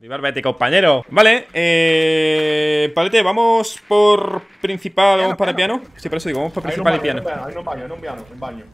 Viva Betty, compañero. Vale, eh. Palete, vamos por principal, vamos para el piano. Sí, por eso digo, vamos por un principal y piano. hay un baño, hay un baño, en baño.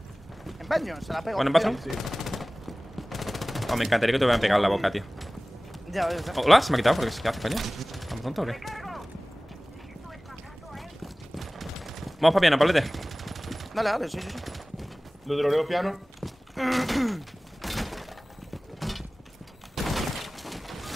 En baño, se la pego. Bueno, en baño. Sí. Oh, me encantaría que te hubieran pegado en la boca, tío. Ya. Oh, Hola, se me ha quitado porque se queda coño. ¿Estamos tontos o qué? Vamos para piano, Palete. Dale, dale, sí, sí. sí. Lo droneo piano.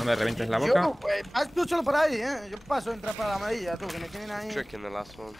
me revientes la boca. Yo, pues, vas tú solo por ahí, eh. Yo paso a entrar para la amarilla, tú, que me tienen ahí. Trick in the last one.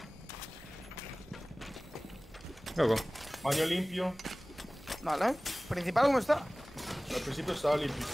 Go, go. Baño limpio. Vale. ¿Principal cómo está? Al principio estaba limpio.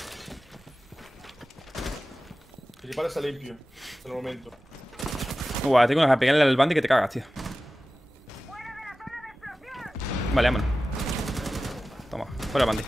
El principal está limpio. Hasta el momento. Guau, tengo que pegarle al bandi que te cagas, tío. Vale, vámonos. Toma, fuera bandi.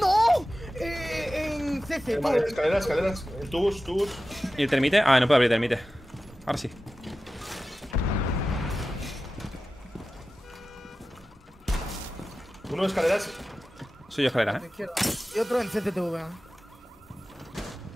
¡No! Eh, CC, Eh, vale, escaleras, escaleras. Tubos, tubos. ¿Y el termite? Ah, no puedo abrir el termite. Ahora sí. Uno de escaleras. Soy yo escalera, eh. Y otro en CCTV. ¿eh?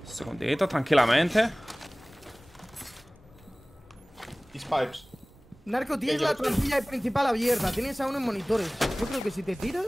Segundito, tranquilamente. These pipes. Narco, tienes la trampilla principal abierta. Tienes a uno en monitores. Yo creo que si te tiras,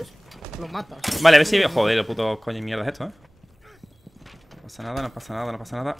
lo matas. Vale, a ver si. Joder, los putos coño y mierda esto, eh. No pasa nada, no pasa nada, no pasa nada.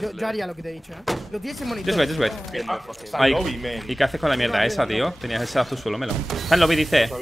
Yo, yo haría lo que te he dicho, ¿eh? Lo tienes en Just monitores. wait, just wait. Ah, Ay. ¿Y qué haces con la mierda esa, tío? Tenías ese tú solo, melón. Está en lobby, dice. Sí.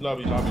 Lobby, lobby, lobby.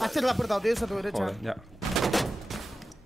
Haces la puerta, tienes a tu derecha. Joder, ya.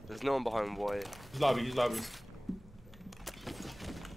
There's no one behind white. He's lobby, he's lobby.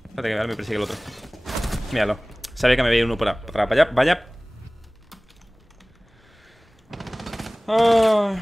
Espérate que ahora me persigue el otro. Míralo. Sabía que me veía uno por a- por atrás. Vaya, vaya. Ah.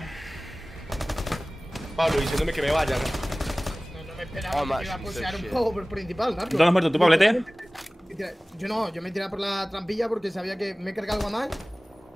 Pablo diciéndome que me vaya. ¿no? No, no me esperaba Oh, que iba a said un poco por principal, Narco. ¿Dónde has muerto tú, Pablete? Yo no, yo me tiré por la trampilla porque sabía que me he cargado algo a mal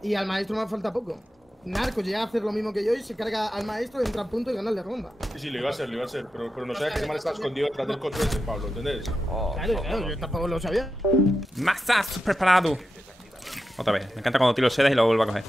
y al maestro me falta poco. Narco llega a hacer lo mismo que yo y se carga al maestro, entra a punto y gana la ronda. Sí, sí, lo iba a hacer, lo iba a hacer. Pero, pero no sabía que ese man estaba escondido detrás del coche ese, Pablo, ¿entendés? Oh, Claro, claro, yo tampoco lo sabía. Masas preparado. Otra vez. Me encanta cuando tiro sedas y lo vuelvo a coger.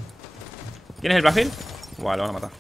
¿Tienes el Blackfield? Guau, lo van a matar.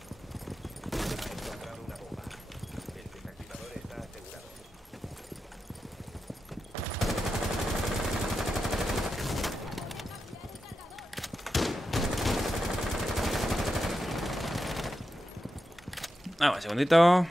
Ah, un segundito.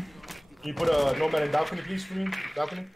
Can you put a nomad in balcony, please, for me? Balcony?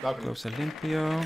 Balcony. Close limpio.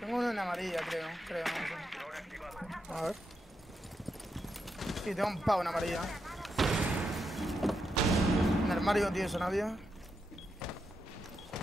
Tengo uno en amarilla, creo, creo, no sé. A ver. Sí, tengo un pavo en amarilla. En armario, tío, eso nadie.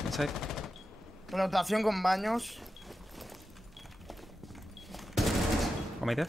Inside. Rotación con baños. Comité.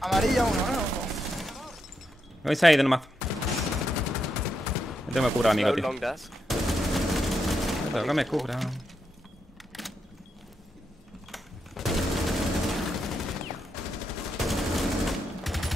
Amarilla uno, ¿eh? Ojo. Go inside nomás. Esto me cubra, amigo, No tío. Esto que me cubra.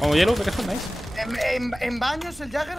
Vamos, hielo, ¿qué? Nice. En, en, en baños el Jagger.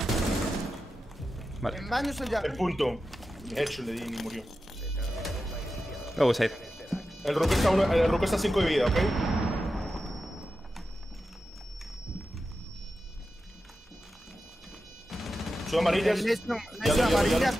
Vale. En baños el El Jagger. punto. Hecho, le di y murió. Go inside. El Rook está, uno, el Rook está 5 de vida, ¿ok? Son amarillas. Ya leso lo- ya lo- ya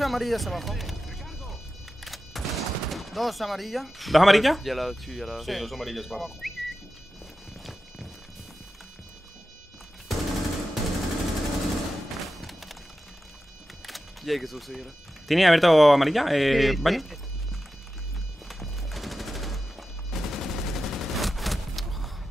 amarillas abajo. Abajo. Dos amarillas. ¿Dos amarillas? Two yellow. Sí, dos amarillas abajo. Jaeger's also yellow. ¿Tiene abierto amarilla? Eh, Sí, baño. sí.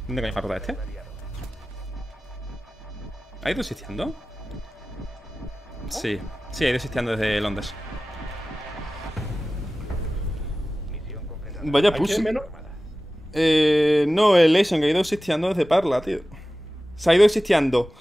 ¿Dónde coño me ha este? ¿Ha ido existiendo? Sí, sí, ha ido existiendo desde Londres. Vaya ¿Hay quién menos? Eh, no, el Lesion que ha ido existiendo desde Parla, tío. Se ha ido existiendo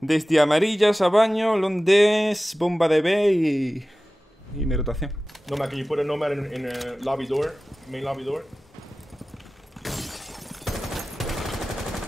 desde amarillas a baño, Londres, bomba de B y. y mi rotación. Nomad, can you put a nomad in, in a lobby door? Main lobby door?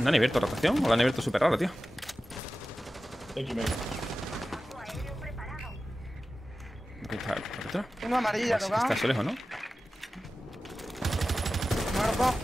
¿No han abierto rotación? ¿O la han abierto súper raro, tío? Thank you, man. Aquí está, por detrás. Uno amarilla Está tocado. eso lejos, ¿no? Muerto.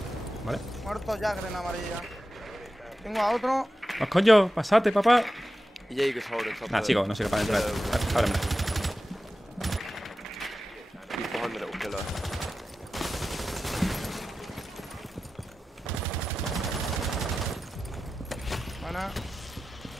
Vale. Muerto Jagger en amarilla. Tengo a otro. ¡Pues coño! ¡Pasate, papá! Jaeger's holding top. Nah, there. chico, no soy capaz de entrar. Yeah, Ábreme. He's behind the little pillar. Buena.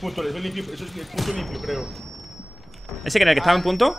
Punto, eso es limpio, eso es punto limpio, creo. ¿Ese que era el que estaba en punto?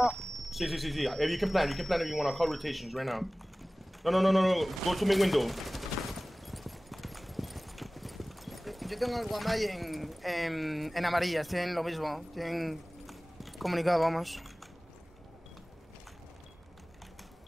Sí, sí, sí, sí. If you can plan, you can plan if you want to call rotations right now. No, no, no, no, no. Go to main window. Yo tengo el Guamay en, en, en amarilla, estoy en lo mismo. Estoy en comunicado, vamos.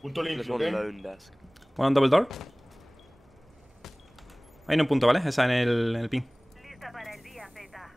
Punto limpio, ¿ok? One on double door. Ahí no un punto, ¿vale? Esa en el, en el pin. Lista para el día, Z.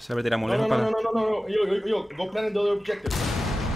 Se le tira muy No, no, lejos no, para. no, no, no, no. Yo, yo, yo, go plan the other objective.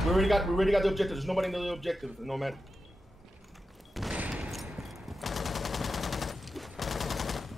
We already got, we already got the objective. There's nobody in the other objective. No man.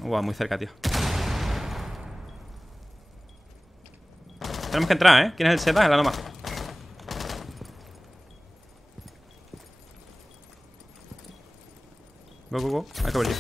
Uah, muy cerca, tío. Tenemos que entrar, ¿eh? ¿Quién es el Z? La Noma. Go, go, go. Hay que abrir.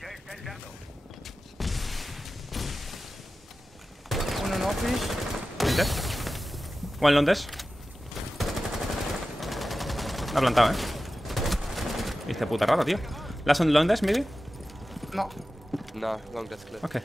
Uno en office. One Londres. La ha plantado, ¿eh? Este puta rata, tío. ¿Las on Londres, maybe? No. No, long desk clear. Ok.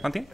Planting.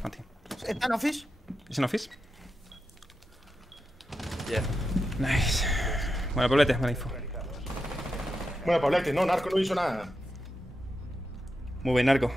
Planting. ¿Está en office? ¿Es en office? Yeah. Nice. Bueno, Poblete, buena info. Bueno, Pablete, no, Narco no hizo nada. Muy buen narco.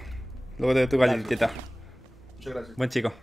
Luego de tu galletita. Muchas gracias. Buen chico.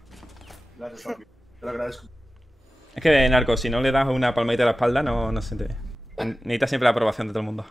Gracias, papi. Te lo agradezco. Es que narco, si no le das una palmadita a la espalda, no, no se siente. Necesita siempre la aprobación de todo el mundo.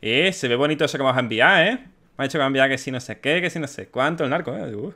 Eh, se ve bonito eso que vamos a enviar, ¿eh? Me ha dicho que va a enviar que si no sé qué, que si no sé cuánto, el narco, ¿eh? Voy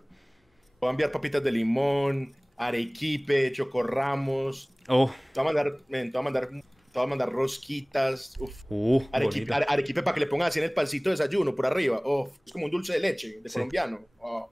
a enviar papitas de limón, arequipe, chocorramos. Oh, Te voy a mandar, men, te voy a mandar, te voy a mandar rosquitas. Uf. uh, Arequipe, are- arequipe para que le pongas así en el pancito de desayuno por arriba. Oh, es como un dulce de leche de Sí. colombiano. Oh.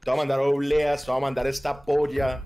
Te voy a mandar obleas, te voy a mandar esta polla.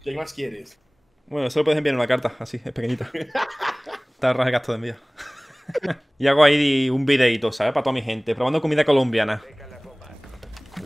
¿Qué más quieres? Bueno, solo puedes enviar una carta, así, es pequeñita. Te ahorras el gasto de envío. y hago ahí un videito, ¿sabes? Para toda mi gente, probando comida colombiana.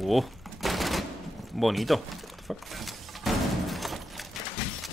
Uh, bonito. Fuck.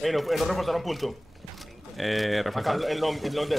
Eh, no, eh, no punto. Eh, Acá, refuerza. long, long.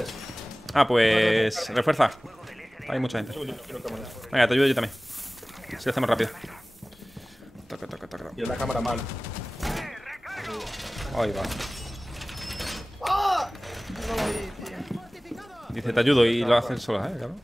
Ah, pues refuerza. Hay mucha gente. Venga, te ayudo yo también. Si lo hacemos rápido. Toca, toca, toca. Y la cámara mal. Ahí va. ¡Ah! No. Dice, te ayudo y lo hacen sola, ¿eh? Cabrón.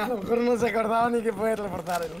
A lo mejor no se acordaba ni que puede reforzar él.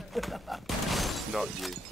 You.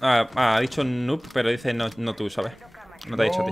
Ah, ah, ha dicho noob, pero dice no, no tú, ¿sabes? No te ha dicho a ti.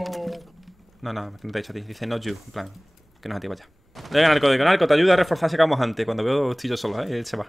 No. No, no, no te ha dicho a ti. Dice not you, en plan, que no es a ti, vaya. Le ganar narco, de narco, te ayuda a reforzar si acabamos antes. Cuando veo estoy yo solo, ¿eh? Él se va.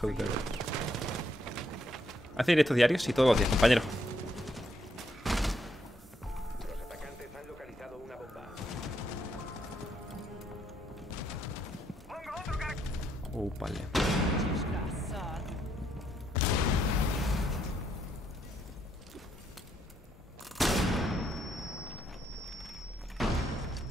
Joder. Hace directos diarios y todos los días, compañero.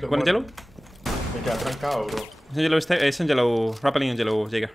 ¿Cuál, cuál es yellow? Me queda trancado, bro. Es un yellow, este, es un yellow, rappelling un yellow Jaeger.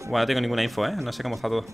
Bueno, no tengo ninguna info, eh. No sé cómo está todo.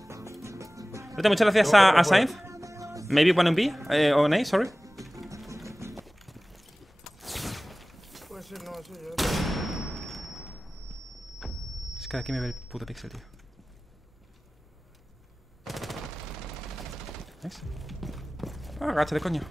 Vete, muchas gracias No, a, a Sainz. Maybe one on B, eh, o on A, sorry. Yo. Es que aquí me ve el puto pixel, tío. Nice. Ah, agacha de coño.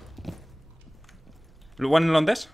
¿One in Londres?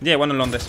Yeah, one in Londres.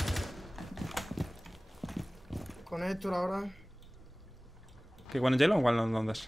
Con Héctor ahora. ¿Qué, one in yellow o one in Londres?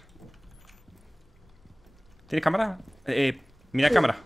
¿Tienes cámara? Eh, eh, mira cámara.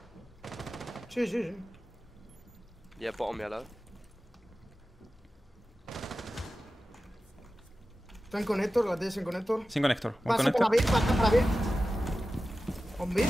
Sí, sí, sí. Yeah, bottom yellow. Están con Héctor, las DS en con Héctor. Sin conector. One Pasa para connector. B, pasa para B. ¿Con B?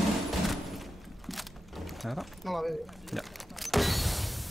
Nada. No la veo. Ya.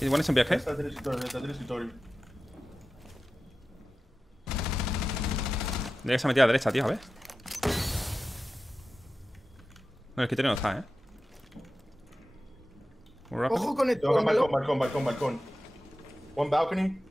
Igual es un viaje. Está del escritorio, está del escritorio. Debe que se ha metido a la derecha, tío, a ver. No, el escritorio no está, eh. Ojo con el Yo, balcón, tómalo. balcón, balcón, balcón. One balcony.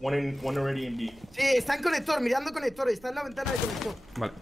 One, in, one already in B. Sí, está en conector, mirando conector. Está en la ventana de conector. Vale.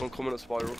One coming on spiral.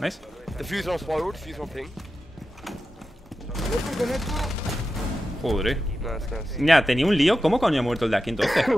¿Nice? Diffuser on spiral, diffuser on ping. Otro conector. Joder. eh. Nice, nice. Ya, tenía un lío. ¿Cómo coño ha muerto el de aquí entonces?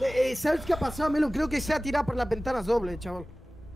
Eh, eh, ¿Sabes qué ha pasado, Melo? Creo que se ha tirado por las ventanas doble, chaval.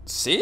¿Sí?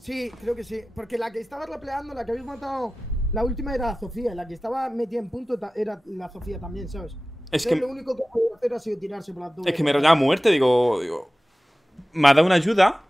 Sí, creo que sí. Porque la que estaba rapleando, la que habéis matado, la última era Sofía. La que estaba metida en punto era la Sofía también, ¿sabes? Es Entonces, que, lo único que puedo hacer ha sido tirarse por las dobles. es que me rollaba a muerte, digo, digo. Me ha dado una ayuda,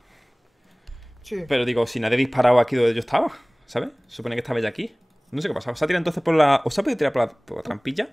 Sí. pero digo, si nadie ha disparado aquí donde yo estaba, ¿sabes? Supone que estaba ya aquí. No sé qué ha pasado. ¿Se ha tirado entonces por la. ¿O se ha podido tirar por la, por la trampilla?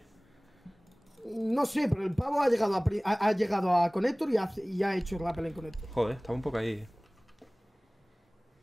No sé, pero el pavo ha llegado a, ha, ha llegado a Connector y ha, y ha hecho rappel en Connector. Joder, estaba un poco ahí.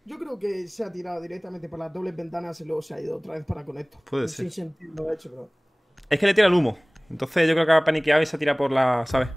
Yo creo que se ha tirado directamente por las dobles ventanas y luego se ha ido otra vez para Connector. Puede Sin ser. sentido lo ha hecho, pero. Es que le tira el humo. Entonces yo creo que ha paniqueado y se ha tirado por la. ¿Sabes?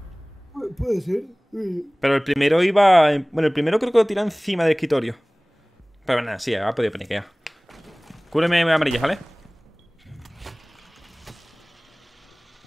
Pu- Puede ser. sí. Pero el primero iba. en- Bueno, el primero creo que lo tira encima del escritorio. Pero nada, sí, ha podido paniquear. Cúbreme amarillas, ¿vale?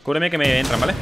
Cúbreme que me entran, ¿vale?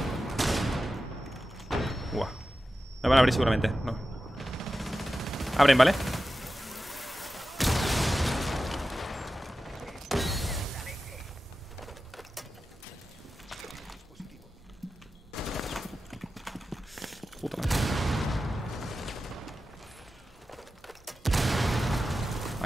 Buah. Me van a abrir seguramente. No. Abren, ¿vale?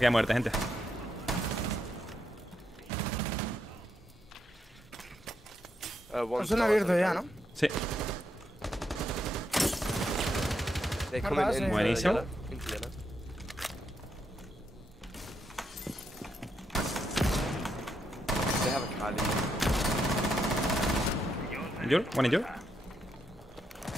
Aquí hay muerte, gente. One Pues son star, abiertos ya. ¿no? Sí. Buenísimo. Yur, one in.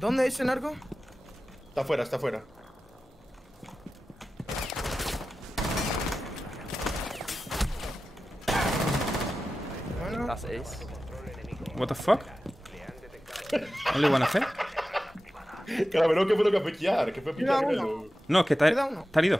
¿Dónde es ese narco? Está afuera, está afuera. Bueno. What the fuck? One AC? Caramelo, ¿qué fue lo que fue pillar? ¿Qué fue uno. No, es que está, está herido.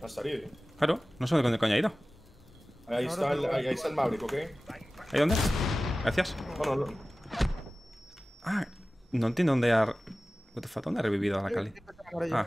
Ha salido. Claro, no sé dónde coño ha ido. Ahí está, el, ahí, ahí está el Maverick, ¿ok? ¿Ahí dónde? Gracias. No. Ah, no entiendo dónde ha. What the fuck, ¿dónde ha revivido a la Cali? Ah,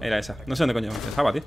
era esa. No sé dónde coño estaba, tío.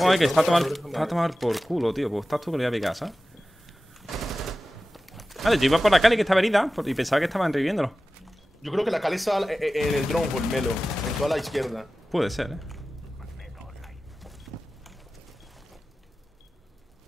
Ay, que está a tomar, Sobre- está a tomar por culo, tío. Pues estás tú que le voy a picar, ¿sabes? Vale, yo iba por la Cali que estaba herida y pensaba que estaban reviviéndolo. Yo creo que la Cali está eh, eh, en el drone por Melo, en toda la izquierda. Puede ser, eh.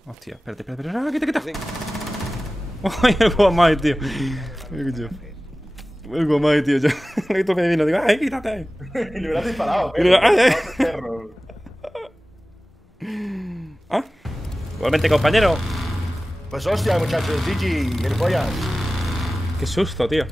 Hostia, espérate, espérate, espérate. ¡Ah, quita, quita! ¡Ay, el Guamai, tío! El Guamai, tío. Yo vino, digo, ¡ay, quítate! ahí! y le hubieras disparado, le- ¡Ay, ay! perro. ¿Ah? Igualmente, compañero. Pues hostia, muchachos, GG, el pollas. Qué susto, tío.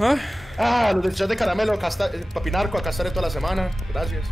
Ah, Ah, los del chat de caramelo, casta, eh, papinarco a castar toda la semana. Gracias.